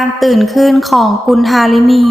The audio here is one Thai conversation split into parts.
การตื่นขึ้นของกุณธาลินี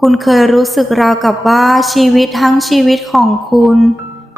คุณเคยรู้สึกราวกับว่าชีวิตทั้งชีวิตของคุณ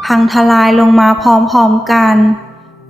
พังทลายลงมาพร้อมๆกัน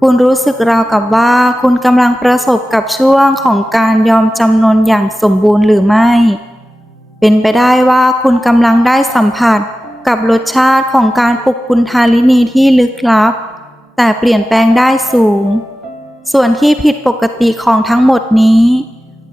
คุณรู้สึกราวกับว่าคุณกำลังประสบกับช่วงของการยอมจำนนอย่างสมบูรณ์หรือไม่ เป็นไปได้ว่าคุณกำลังได้สัมผัสกับรสชาติของการปลุกกุณธาลินีที่ลึกลับ แต่เปลี่ยนแปลงได้สูง ส่วนที่ผิดปกติของทั้งหมดนี้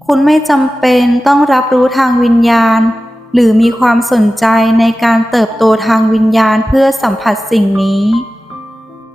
คุณไม่จำเป็นต้องรับรู้ทางวิญญาณ หรือมีความสนใจในการเติบโตทางวิญญาณเพื่อสัมผัสสิ่งนี้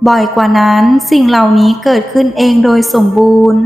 บ่อยกว่านั้นสิ่งเหล่านี้เกิดขึ้นเองโดยสมบูรณ์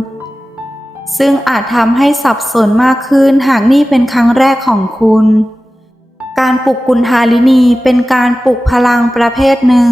ซึ่งอาจทำให้สับสนมากขึ้นหากนี่เป็นครั้งแรกของคุณ การปลุกกุณธาลินีเป็นการปลุกพลังประเภทหนึ่ง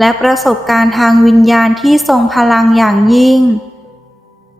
และประสบการณ์ทางวิญญาณที่ทรงพลังอย่างยิ่ง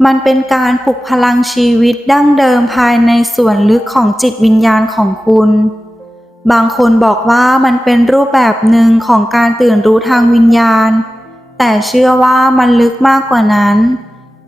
มันเป็นการปลุกพลังชีวิตดั้งเดิมภายในส่วนลึกของจิตวิญญาณของคุณ บางคนบอกว่ามันเป็นรูปแบบหนึ่งของการตื่นรู้ทางวิญญาณ แต่เชื่อว่ามันลึกมากกว่านั้น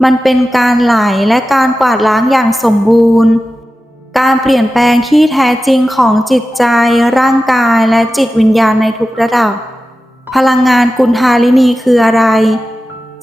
มันเป็นการไหลและการกวาดล้างอย่างสมบูรณ์ การเปลี่ยนแปลงที่แท้จริงของจิตใจ ร่างกายและจิตวิญญาณในทุกระดับ พลังงานกุณธาลินีคืออะไร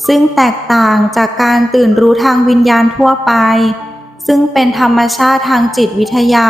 ซึ่งแตกต่างจากการตื่นรู้ทางวิญญาณทั่วไป ซึ่งเป็นธรรมชาติทางจิตวิทยา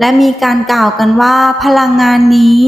และมีการกล่าวกันว่าพลังงานนี้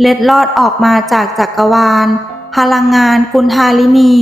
เล็ดลอดออกมาจากจักรวาล พลังงานกุณธาลินี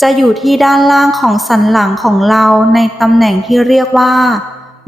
จะอยู่ที่ด้านล่างของสันหลังของเราในตำแหน่งที่เรียกว่า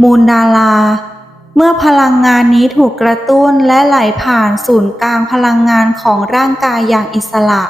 มูลดาราเมื่อพลังงานนี้ถูกกระตุ้นและไหลผ่านศูนย์กลางพลังงานของร่างกายอย่างอิสระ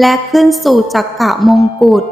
และขึ้นสู่จักระมงกุฎ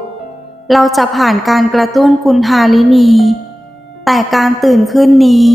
เราจะผ่านการกระตุ้นกุณธาลินี แต่การตื่นขึ้นนี้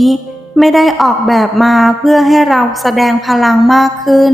ไม่ได้ออกแบบมาเพื่อให้เราแสดงพลังมากขึ้น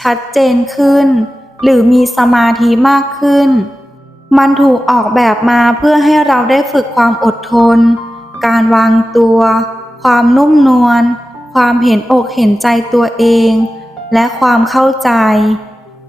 ชัดเจนขึ้น หรือมีสมาธิมากขึ้น มันถูกออกแบบมาเพื่อให้เราได้ฝึกความอดทน การวางตัว ความนุ่มนวล ความเห็นอกเห็นใจตัวเอง และความเข้าใจ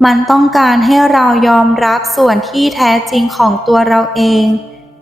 มันต้องการให้เรายอมรับส่วนที่แท้จริงของตัวเราเอง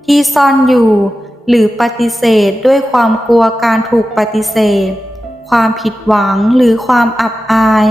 ที่ซ่อนอยู่ หรือปฏิเสธด้วยความกลัวการถูกปฏิเสธ ความผิดหวังหรือความอับอาย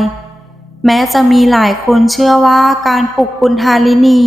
แม้จะมีหลายคนเชื่อว่าการปลุกกุณธาลินี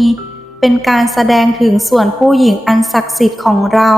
เป็นการแสดงถึงส่วนผู้หญิงอันศักดิ์สิทธิ์ของเรา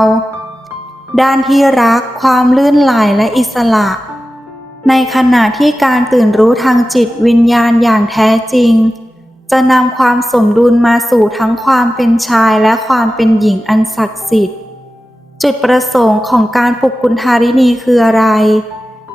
ด้านที่รักความลื่นไหลและอิสระ ในขณะที่การตื่นรู้ทางจิตวิญญาณอย่างแท้จริง จะนำความสมดุลมาสู่ทั้งความเป็นชายและความเป็นหญิงอันศักดิ์สิทธิ์ จุดประสงค์ของการปลุกกุณธารินีคืออะไร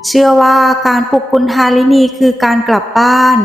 เชื่อว่าการปลุกกุณธารินีคือการกลับบ้าน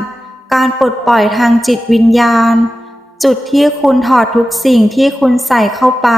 การปลดปล่อยทางจิตวิญญาณ จุดที่คุณถอดทุกสิ่งที่คุณใส่เข้าไป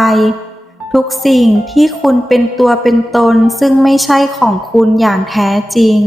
ทุกสิ่งที่คุณเป็นตัวเป็นตนซึ่งไม่ใช่ของคุณอย่างแท้จริง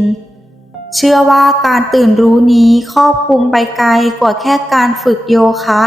เชื่อว่าการตื่นรู้นี้ครอบคลุมไปไกลกว่าแค่การฝึกโยคะ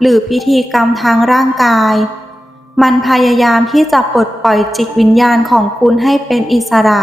หรือพิธีกรรมทางร่างกาย มันพยายามที่จะปลดปล่อยจิตวิญญาณของคุณให้เป็นอิสระ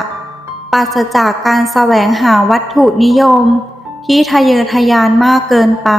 ปราศจากการแสวงหาวัตถุนิยม ที่ทะเยอทะยานมากเกินไป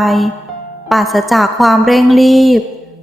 ปราศจากความเร่งรีบ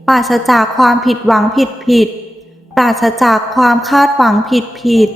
ปราศจากความผิดหวังผิดผิด ปราศจากความคาดหวังผิดผิด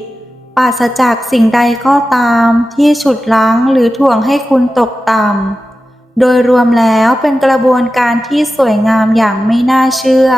ปราศจากสิ่งใดก็ตามที่ฉุดลั้งหรือถ่วงให้คุณตกต่ำ โดยรวมแล้วเป็นกระบวนการที่สวยงามอย่างไม่น่าเชื่อ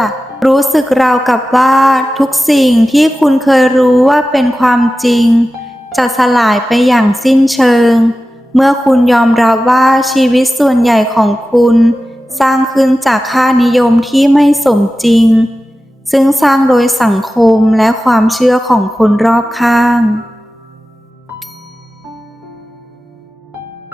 รู้สึกราวกับว่าทุกสิ่งที่คุณเคยรู้ว่าเป็นความจริง จะสลายไปอย่างสิ้นเชิง เมื่อคุณยอมรับว่าชีวิตส่วนใหญ่ของคุณ สร้างขึ้นจากค่านิยมที่ไม่สมจริง ซึ่งสร้างโดยสังคมและความเชื่อของคนรอบข้าง